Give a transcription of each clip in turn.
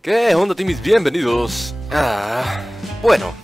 ¿Qué onda, Timis? Bienvenidos. Ah, bueno,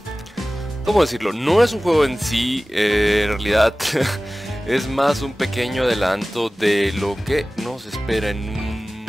¿cómo decirlo? No es un juego en sí, eh, en realidad es más un pequeño adelanto de lo que nos espera en un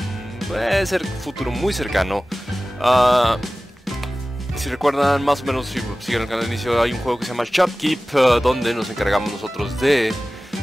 puede ser futuro muy cercano. Ah, si recuerdan más o menos, si siguen el canal de inicio, hay un juego que se llama Shopkeep, ah, donde nos encargamos nosotros de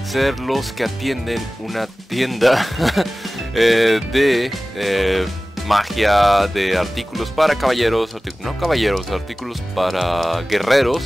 ser los que atienden una tienda eh, de eh, magia, de artículos para caballeros, no caballeros, artículos para guerreros,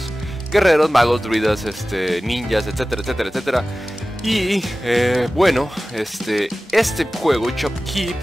guerreros, magos, druidas, este, ninjas, etcétera, etcétera, etcétera. Y eh, bueno, este, este juego, Shopkeep,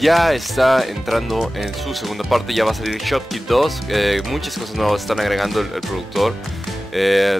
ya está entrando en su segunda parte, ya va a salir Shopkeep 2, muchas cosas nuevas están agregando el, productor.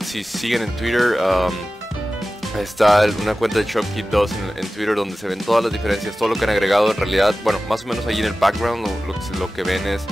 si siguen en Twitter, Está una cuenta de ShopKit 2 en, Twitter donde se ven todas las diferencias, todo lo que han agregado en realidad, bueno, más o menos ahí en el background lo, que ven es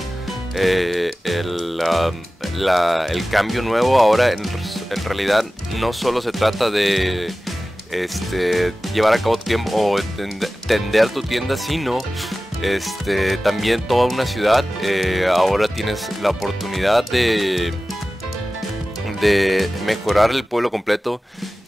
eh, el, el, cambio nuevo. Ahora en, realidad no solo se trata de este, llevar a cabo tu tiempo o tender tu tienda, sino este, también toda una ciudad. Eh, ahora tienes la oportunidad de, de mejorar el pueblo completo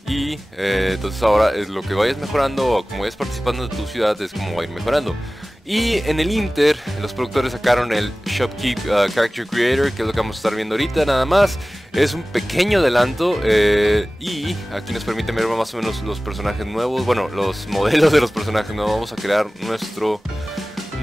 y eh, entonces ahora es lo que vayas mejorando o como vayas participando de tu ciudad es como va a ir mejorando. Y en el Inter, los productores sacaron el Shopkeep uh, Character Creator, que es lo que vamos a estar viendo ahorita nada más. Es un pequeño adelanto eh, y aquí nos permite ver más o menos los personajes nuevos, bueno, los modelos de los personajes nuevos. Vamos a crear nuestro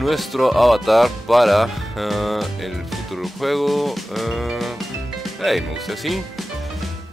nuestro avatar para uh, el futuro juego. Uh, me gusta así.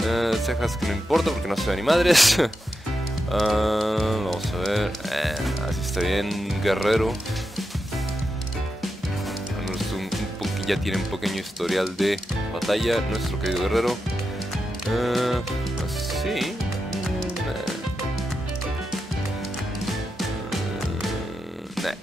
Eh, cejas que no importa porque no se ve ni madres. Ah, vamos a ver. Eh, así está bien, guerrero. ya tiene un pequeño historial de batalla, nuestro querido guerrero. Eh, así.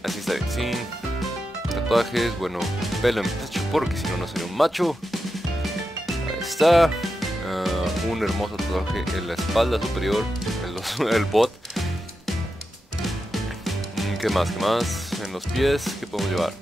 así está bien, tatuajes, bueno, pelo en pecho porque si no, no sería un macho. Ahí está. Ah, un hermoso tatuaje en la espalda superior, el, bot. Mm, ¿Qué más? ¿Qué más? En los pies, ¿qué podemos llevar?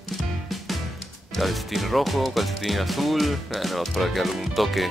Calcetín rojo, calcetín azul, eh, nada más para que algún toque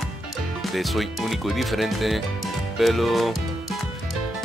de soy único y diferente. Pelo,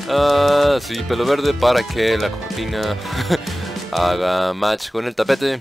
ah, sí, pelo verde para que la cortina haga match con el tapete.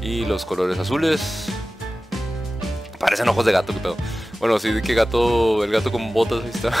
Y los colores azules. Parecen ojos de gato, que pedo. Bueno, sí, que gato, el gato con botas, ahí está.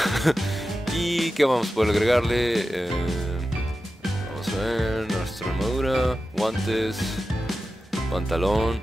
y que vamos a poder agregarle. Eh, vamos a ver, nuestra armadura, guantes, pantalón. Eh,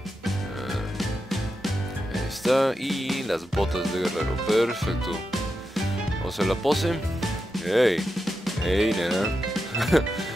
ahí está. Y las botas de guerrero. Perfecto. Vamos a hacer la pose. ¡Ey! ¡Ey, nena!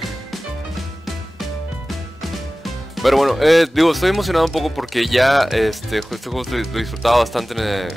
Pero bueno, eh, digo, estoy emocionado un poco porque ya este, este juego lo disfrutaba bastante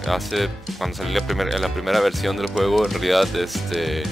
hace cuando salió la, primera la primera versión del juego. En realidad, este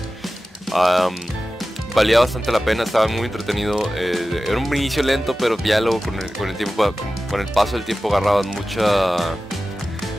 valía bastante la pena, estaba muy entretenido. Eh, era un inicio lento, pero ya luego con el, con el tiempo, con el paso del tiempo agarraban mucha,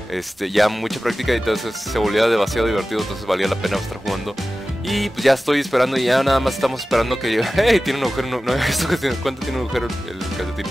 este, ya mucha práctica y entonces se volvía demasiado divertido, entonces valía la pena estar jugando. Y pues ya estoy esperando y ya nada más estamos esperando que llegue. ¡Hey! Tiene un agujero. No, no ¿Cuánto tiene un agujero el calcetín?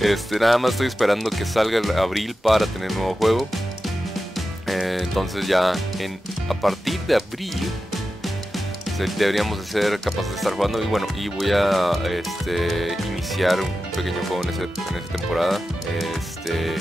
Este, nada más estoy esperando que salga el abril para tener un nuevo juego. Eh, entonces ya en, a partir de abril deberíamos de ser capaces de estar jugando y bueno y voy a este, iniciar un pequeño juego en, ese, en esa temporada este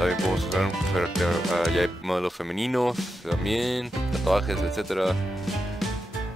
también podemos usar uh, ya hay modelos femeninos también tatuajes etcétera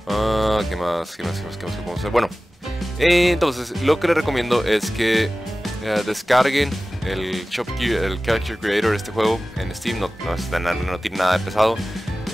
Ah, ¿qué más? ¿Qué más? ¿Qué más? ¿Qué más? podemos hacer? Bueno, eh, entonces lo que les recomiendo es que eh, descarguen el el Character Creator de este juego en Steam, no, no, tiene nada de pesado.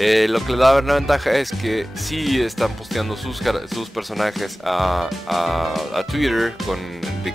Eh, lo que le da una ventaja es que si están posteando sus, sus personajes a, a, Twitter con,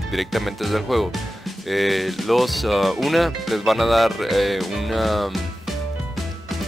directamente desde el juego. los uh, una les van a dar una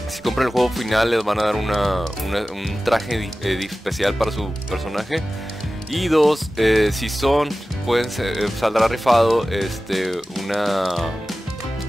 si compran el juego final les van a dar una, un traje eh, especial para su personaje. Y dos, eh, si son, pueden eh, saldrá rifado este, una,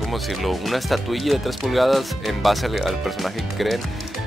¿cómo decirlo? Una estatuilla de 3 pulgadas en base al, personaje que creen.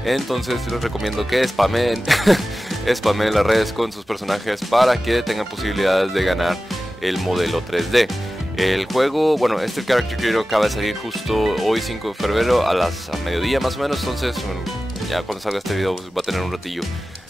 Entonces les recomiendo que spamen, spamen las redes con sus personajes para que tengan posibilidades de ganar el modelo 3D. El juego, bueno, este Character Creator acaba de salir justo hoy 5 de febrero a las a mediodía más o menos, entonces ya cuando salga este video pues, va a tener un ratillo.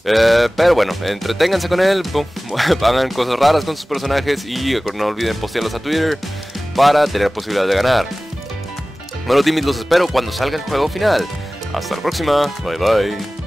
Eh, pero bueno, entreténganse con él, hagan cosas raras con sus personajes y no olviden postearlos a Twitter para tener posibilidad de ganar. Timid, los espero cuando salga el juego final. Hasta la próxima, bye bye.